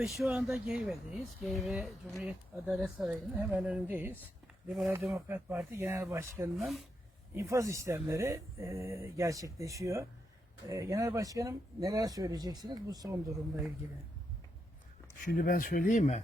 Tabii şu anda Geyve'deyiz. Geyve Cumhuriyet Adalet Sarayı'nın hemen önündeyiz. Liberal Demokrat Parti Genel Başkanı'nın infaz işlemleri e, gerçekleşiyor. E, Genel Başkanım neler söyleyeceksiniz bu son durumla ilgili? Şimdi ben söyleyeyim mi?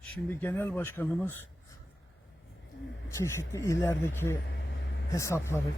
Şimdi genel başkanımız çeşitli illerdeki hesapları,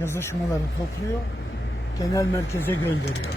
yazışmaları topluyor, genel merkeze gönderiyor.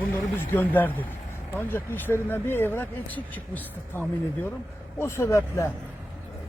Bunları biz gönderdik. Ancak işlerinden bir evrak eksik çıkmıştı tahmin ediyorum. O sebeple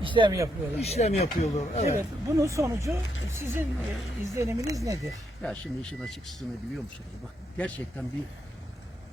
İşlem yapıyorlar. işlem yapıyorlar. Evet. Bunun sonucu sizin e, izleniminiz nedir? Ya şimdi işin açıkçası biliyor musunuz? Bak gerçekten bir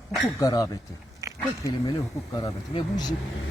hukuk garabeti. Tek kelimeli hukuk garabeti. Ve bu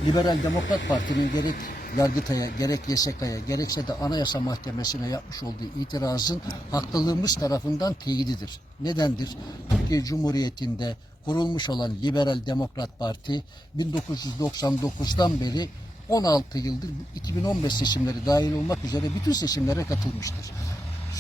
Liberal Demokrat Parti'nin gerek Yargıtay'a, gerek YSK'ya, gerekse de Anayasa Mahkemesi'ne yapmış olduğu itirazın haklılığımız tarafından teyididir. Nedendir? Türkiye Cumhuriyeti'nde kurulmuş olan Liberal Demokrat Parti 1999'dan beri 16 yıldır 2015 seçimleri dahil olmak üzere bütün seçimlere katılmıştır.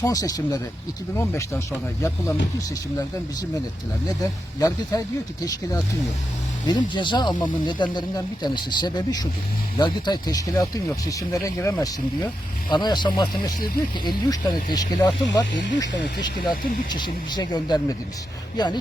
Son seçimlere 2015'ten sonra yapılan bütün seçimlerden bizi men ettiler. Neden? Yargıtay diyor ki teşkilatın yok. Benim ceza almamın nedenlerinden bir tanesi sebebi şudur. Yargıtay teşkilatın yok seçimlere giremezsin diyor. Anayasa Mahkemesi de diyor ki 53 tane teşkilatın var. 53 tane teşkilatın bütçesini bize göndermediniz. Yani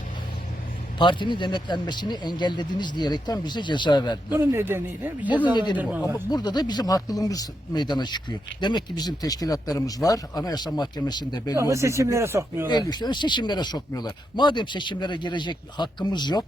partinin denetlenmesini engellediniz diyerekten bize ceza verdiler. Bunun nedeniyle bir Bunun nedeni bu. var. Ama burada da bizim haklılığımız meydana çıkıyor. Demek ki bizim teşkilatlarımız var. Anayasa Mahkemesi'nde belli Ama seçimlere gibi sokmuyorlar. 53 tane seçimlere sokmuyorlar. Madem seçimlere girecek hakkımız yok,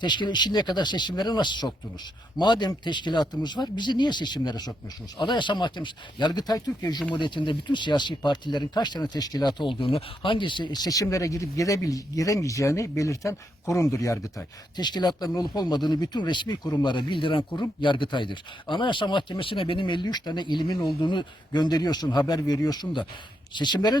Teşkil şimdiye kadar seçimlere nasıl soktunuz? Madem teşkilatımız var, bizi niye seçimlere sokmuyorsunuz? Anayasa Mahkemesi, Yargıtay Türkiye Cumhuriyeti'nde bütün siyasi partilerin kaç tane teşkilatı olduğunu, hangi se- seçimlere girip girebil, giremeyeceğini belirten kurumdur Yargıtay. Teşkilatların olup olmadığını bütün resmi kurumlara bildiren kurum Yargıtay'dır. Anayasa Mahkemesi'ne benim 53 tane ilimin olduğunu gönderiyorsun, haber veriyorsun da seçimlere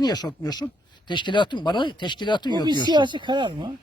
niye sokmuyorsun? Teşkilatın bana teşkilatın Bu yok bir diyorsun. siyasi karar mı?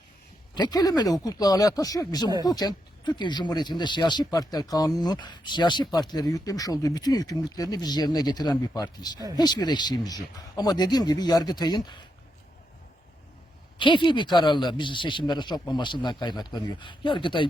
Tek kelimeyle hukukla alakası yok. Bizim Evet. hukuken Türkiye Cumhuriyeti'nde siyasi partiler kanunun siyasi partilere yüklemiş olduğu bütün yükümlülüklerini biz yerine getiren bir partiyiz. Evet. Hiçbir eksiğimiz yok. Ama dediğim gibi Yargıtay'ın keyfi bir kararla bizi seçimlere sokmamasından kaynaklanıyor. Yargıtay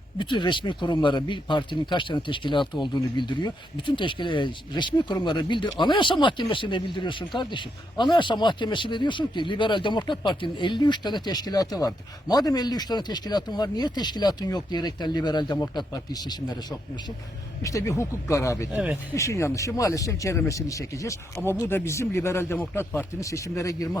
bütün resmi kurumlara bir partinin kaç tane teşkilatı olduğunu bildiriyor. Bütün teşkil e, resmi kurumlara bildir. Anayasa Mahkemesi'ne bildiriyorsun kardeşim. Anayasa Mahkemesi'ne diyorsun ki Liberal Demokrat Parti'nin 53 tane teşkilatı vardır. Madem 53 tane teşkilatın var niye teşkilatın yok diyerekten Liberal Demokrat Parti'yi seçimlere sokmuyorsun? İşte bir hukuk garabeti. Evet. İşin yanlışı maalesef ceremesini çekeceğiz. Ama bu da bizim Liberal Demokrat Parti'nin seçimlere girme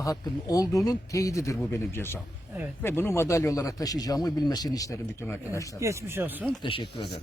hakkının olduğunun teyididir bu benim cezam. Evet. Ve bunu madalya olarak taşıyacağımı bilmesini isterim bütün arkadaşlar. Geçmiş olsun. Teşekkür ederim.